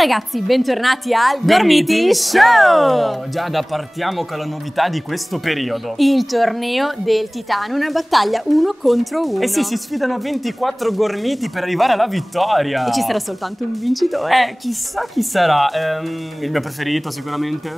ragazzi, bentornati al Dormiti Show! Giada, partiamo con la novità di questo periodo. Il torneo del Titano, una battaglia uno contro uno. Eh sì, si sfidano 24 gormiti per arrivare alla vittoria. E ci sarà soltanto un vincitore. Eh, chissà chi sarà. Ehm, il mio preferito sicuramente.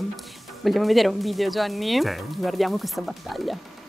Vogliamo vedere un video, Johnny? Sì. Guardiamo questa battaglia.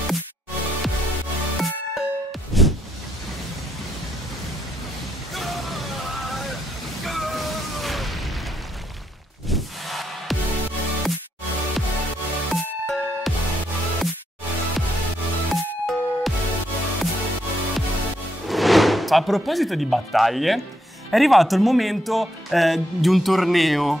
A proposito di battaglie, è arrivato il momento eh, di un torneo.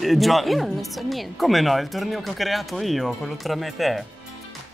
Eh, Gio- Io non ne so niente. Come no? Il torneo che ho creato io, quello tra me e te.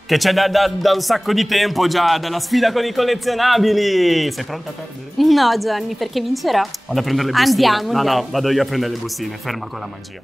Che c'è da, da- da un sacco di tempo già, dalla sfida con i collezionabili. Sei pronta a perdere? No, Johnny, perché vincerà. Vado a prendere le bustine. Andiamo, no, andiamo. no, vado io a prendere le bustine, ferma con la magia.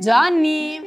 Johnny!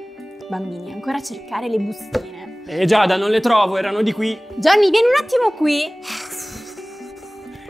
Bambini, ancora a cercare le bustine. Eh Giada, non le trovo, erano di qui. Johnny, vieni un attimo qui.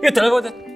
Io te l'avevo detto.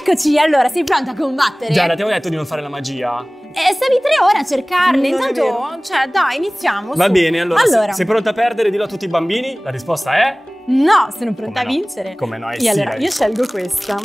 Eccoci, allora, sei pronta a combattere? Giada, ti avevo detto di non fare la magia. Eh, stavi tre ore a cercarle, Non intanto, cioè, dai, iniziamo. Va su. bene, allora, se- Allora, sei pronta a perdere? Dillo a tutti i bambini. La risposta è... no, sono pronta Come a no? vincere. Come no, eh E sì, allora, dai. io scelgo questa.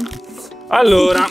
Allora,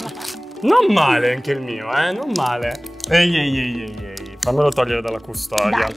non male anche il mio, eh, non male. Ehi, ehi, ehi, ehi, ehi, fammelo togliere dalla custodia. Dai.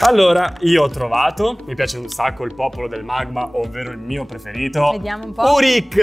Allora, io ho trovato, mi piace un sacco il popolo del magma, ovvero il mio preferito. Vediamo un po'. Urik!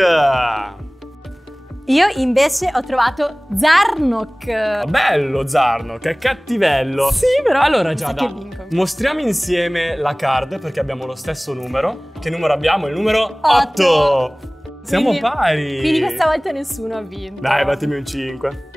Io invece ho trovato Zarnok. Bello Zarno, che cattivello. Sì, però Allora Giada, mostriamo insieme la card perché abbiamo lo stesso numero. Che numero abbiamo? Il numero Otto. 8. Siamo Quindi- pari. Quindi questa volta nessuno ha vinto. Dai, battimi un 5.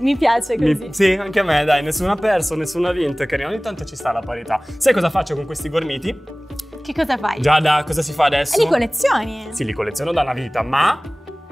Mi piace così. sì, anche a me, dai, nessuno ha perso, nessuno ha vinto, che ogni tanto ci sta la parità. Sai cosa faccio con questi gormiti? Che cosa fai? Giada, cosa si fa adesso? E li collezioni? Sì, li colleziono da una vita, ma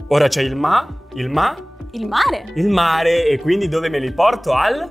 ora c'è il ma, il ma, Il mare? il mare e quindi dove me li porto? Al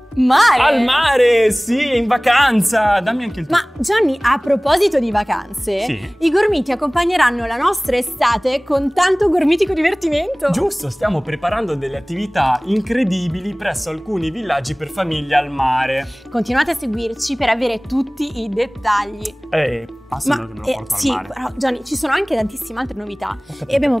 Mare? Al mare, sì, in vacanza. Dammi anche il tuo. Ma Johnny, a proposito di vacanze, Sì. i gormiti accompagneranno la nostra estate con tanto gormitico divertimento. Giusto, stiamo preparando delle attività incredibili presso alcuni villaggi per famiglie al mare. Continuate a seguirci per avere tutti i dettagli. Eh, passano che me lo eh, porto sì, al mare. però Johnny, ci sono anche tantissime altre novità e abbiamo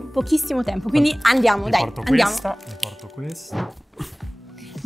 pochissimo tempo, quindi andiamo, Mi dai, porto andiamo. questa, mi porto questa.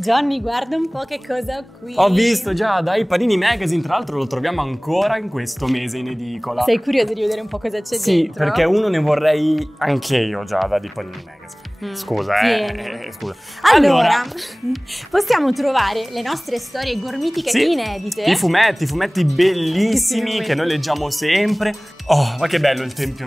Johnny, guarda un po' che cosa ho qui. Ho visto già dai Panini Magazine, tra l'altro lo troviamo ancora in questo mese in edicola. Sei curioso di vedere un po' cosa c'è Sì, dentro? perché uno ne vorrei anche io già da di Panini Magazine. Mm, Scusa, eh, tieni. eh, scusa. Allora, possiamo trovare le nostre storie gormitiche Sì, inedite. I fumetti, i fumetti bellissimi che noi leggiamo sempre. Oh, ma che bello il tempio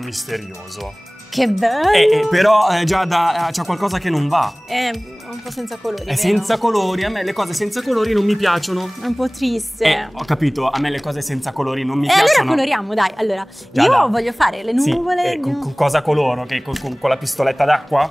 misterioso. Che bello! Eh, eh, però eh, già da, eh, c'è qualcosa che non va. È un po' senza colori. È vero? senza colori, a me le cose senza colori non mi piacciono. È un po' triste. Eh, ho capito, a me le cose senza colori non mi E allora piacciono. coloriamo, dai. Allora, Già, io dai. voglio fare le Sì, nuvole. eh, di con, con cosa coloro? Che con, con- con la pistoletta d'acqua?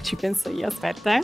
Ci penso io, aspetta, eh.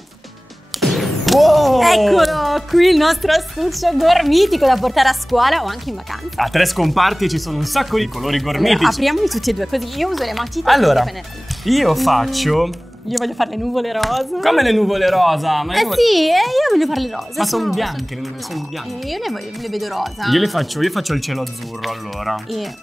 Wow! Eccolo, qui il nostro astuccio gormitico da portare a scuola o anche in vacanza. A tre scomparti ci sono un sacco di colori Allora, gormitici. apriamoli tutti e due, così io uso le matite Allora, e io faccio Io voglio fare le nuvole rosa. come le nuvole rosa. Ma le Eh nuvole- sì, eh, io voglio farle rosa. Ma son bianche, le nuvole sono bianche. Io le, voglio- le vedo rosa. Io le faccio, io faccio il cielo azzurro allora. E-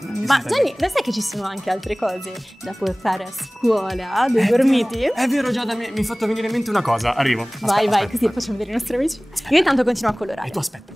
Ma Gianni, lo sai che ci sono anche altre cose da portare a scuola? Dei gormiti? È vero, Giada, mi, mi hai fatto venire in mente una cosa. Arrivo. Aspetta, vai, vai, aspetta, così aspetta. facciamo vedere i nostri amici. Io intanto continuo a colorare. E tu aspetta.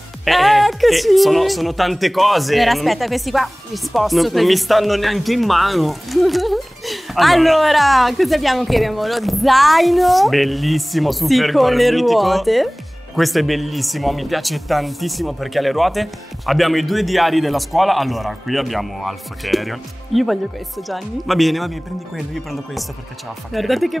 Eccoci! eh, sono, sono tante cose. Allora, non- aspetta, questi qua li sposto Non, non mi stanno neanche in mano. Allora, cosa abbiamo qui? Abbiamo lo zaino. Bellissimo, sì, super con le gormitico. ruote. Questo è bellissimo, mi piace tantissimo perché ha le ruote. Abbiamo i due diari della scuola. Allora, qui abbiamo Alpha Carrion. Io voglio questo, Gianni. Va bene, va bene, prendi quello, io prendo questo perché c'è Alpha Carrion. Guardate che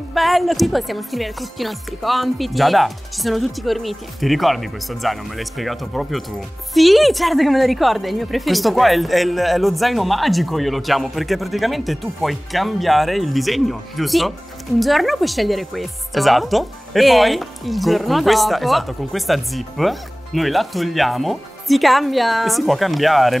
bello! Qui possiamo scrivere tutti i nostri compiti. Giada. Ci sono tutti i gormiti. Ti ricordi questo zaino? Me l'hai spiegato proprio tu. Sì, certo che me lo ricordo, è il mio preferito. Questo qua è, il- è il- è lo zaino magico, io lo chiamo, perché praticamente tu puoi cambiare il disegno, Sì, giusto? Un giorno puoi scegliere questo. Esatto. E, E poi il con, giorno con questa, dopo- esatto, con questa zip noi la togliamo Si cambia. e si può cambiare,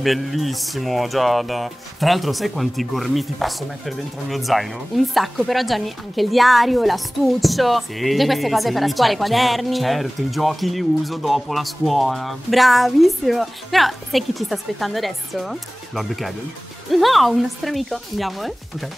bellissimo. Giada. Tra l'altro, sai quanti gormiti posso mettere dentro il mio zaino? Un sacco, però Gianni, anche il diario, l'astuccio, tutte queste cose sì, per la scuola, i cer- quaderni. cer- Certo, i giochi li uso dopo la scuola. Bravissimo. Però sai chi ci sta aspettando adesso? Lord Cadel. No, un nostro amico. Andiamo, eh. Ok.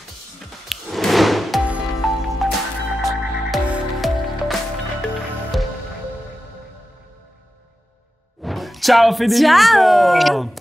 Ciao Federico! Ciao!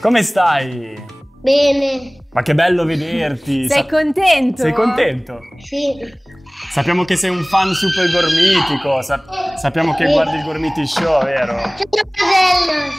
Come stai? bene, Ma che bello vederti! Sei Sa- contento? sei contento? sì. Sappiamo che sei un fan super gormitico, sa- sappiamo che guardi il Gormiti Show, vero? Ciao fratello.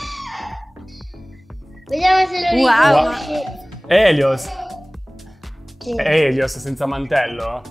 Vediamo se lo Wow. riconosci. Elios, Sì. Elios senza mantello?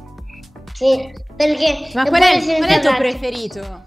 Sì, perché Ma è qual è, qual è il tuo preferito?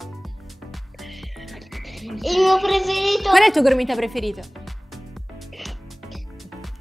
Il mio preferito Qual è il tuo gormita preferito?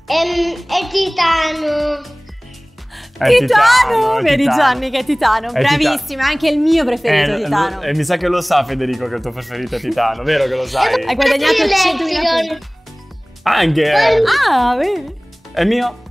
è, è Titano. È Titano! è Vedi Titano. Gianni che è Titano, È bravissimo, è anche il mio preferito Eh, Titano. E mi sa che lo sa Federico che il tuo preferito è Titano, vero che lo sai? Hai guadagnato Io 100.000 Lexicon. punti. Anche! Ah, vedi? È mio?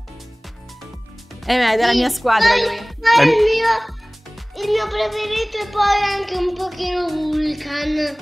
Eh, ma è della Sì, mia squadra poi- lui. poi È- il mio, il mio preferito è poi anche un pochino Vulcan.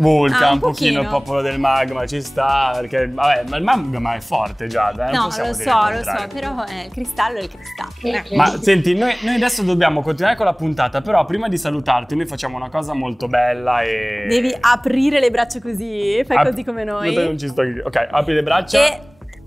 Vulcan, Ah, un un pochino il popolo del magma, ci sta, perché vabbè, ma il magma è forte già, dai, non No, possiamo lo so, lo so, però eh, il cristallo è il cristallo. Eh. Ma senti, noi, noi adesso dobbiamo continuare con la puntata, però prima di salutarti noi facciamo una cosa molto bella e... Devi aprire le braccia così, fai Ap- così come Io noi. non ci sto... Ok, apri le braccia. E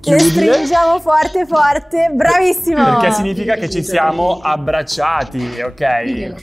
le chiudile. stringiamo forte forte, bravissimo! Perché significa che ci siamo abbracciati, ok?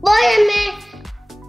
Poi a me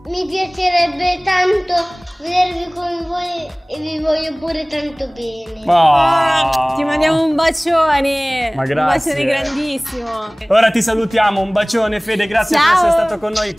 mi piacerebbe tanto vedervi con voi e vi voglio pure tanto bene. Ah. Ti mandiamo un bacione! Ma grazie. Un bacione grandissimo! Ora ti salutiamo, un bacione Fede, grazie per Ciao. essere stato con noi.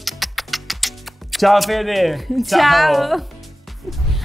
Ciao Fede. Ciao!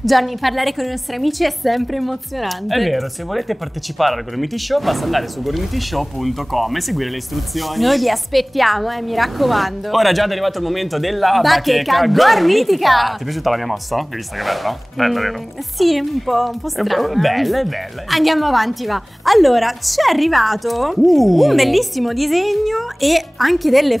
Gianni, parlare con i nostri amici è sempre emozionante. È vero, se volete partecipare al Gormiti Show basta andare su gormitishow.com e seguire le istruzioni. Noi vi aspettiamo, eh, mi raccomando. Ora è già arrivato il momento della Bacheca bacheca, gormitica. Ti è piaciuta la mia mossa? Hai visto che bella? Bella, vero? Mm, sì, un po', un po' È strana. Bella, è bella. Andiamo avanti, va. Allora, ci è arrivato Uh. un bellissimo disegno e anche delle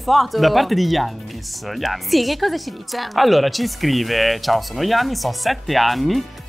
foto. Da parte di Yannis. Yannis. Sì, che cosa ci dice? Allora ci scrive: Ciao, sono Yannis, ho 7 anni,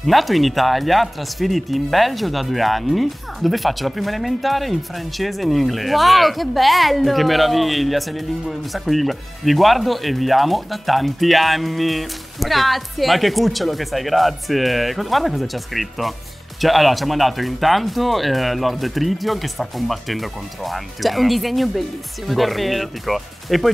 nato in Italia, trasferiti in Belgio da due anni, dove faccio la prima elementare in francese e in inglese. Wow, che bello! Che meraviglia, sei le lingue, un sacco di lingue. Vi guardo e vi amo da tanti anni. Ma che- Grazie. ma che cucciolo che sei, grazie. Guarda cosa c'è scritto. Cioè, allora, ci ha mandato intanto eh, Lord Tritium che sta combattendo contro Antium. Cioè, un disegno bellissimo, davvero. gormitico. E poi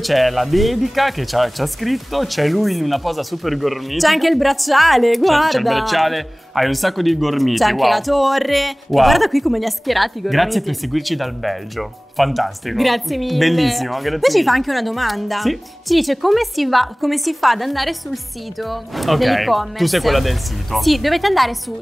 c'è la dedica che ci ha, ci ha scritto, c'è lui in una posa super gormitica. C'è anche il bracciale, C'è- guarda. C'è il bracciale, hai un sacco di gormiti. C'è anche wow. la torre. Wow. guarda qui come li ha schierati i gormiti. Grazie per seguirci dal Belgio. Fantastico. Grazie mille. Bellissimo, grazie. Poi ci fa anche una domanda. Sì. Ci dice come si, va, come si fa ad andare sul sito Ok, dell'e-commerce. tu sei quella del sito. Sì, dovete andare su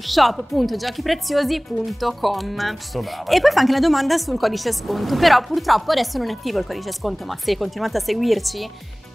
shop.giochipreziosi.com. Sto brava. E poi fa anche la domanda sul codice sconto. Però purtroppo adesso non è attivo il codice sconto, ma se continuate a seguirci,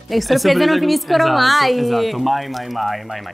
le sorprese non finiscono esatto, mai. Esatto, mai, mai, mai, mai, mai.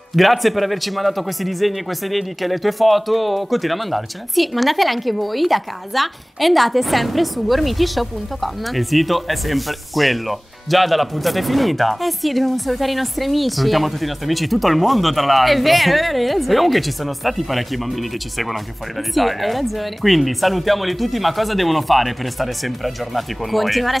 Grazie per averci mandato questi disegni, queste dediche, le tue foto. Continua a mandarcele. Sì, mandatele anche voi da casa e andate sempre su gormitishow.com. Il sito è sempre quello. Già dalla puntata è finita. Eh sì, dobbiamo salutare i nostri amici. Salutiamo tutti i nostri amici di tutto il mondo, tra l'altro. È vero, è vero, hai ragione. E comunque ci sono stati parecchi bambini che ci seguono anche fuori Sì, dall'Italia. hai ragione. Quindi salutiamoli tutti, ma cosa devono fare per restare sempre aggiornati con Continuare a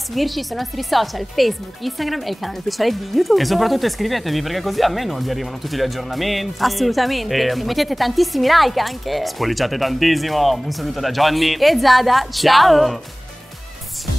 seguirci sui nostri social, Facebook, Instagram e il canale ufficiale di YouTube. noi? E soprattutto iscrivetevi perché così a me non vi arrivano tutti gli aggiornamenti. Assolutamente. E, E mettete tantissimi like anche. spolliciate tantissimo. Un saluto da Johnny. E Giada, ciao.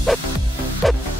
Ciao.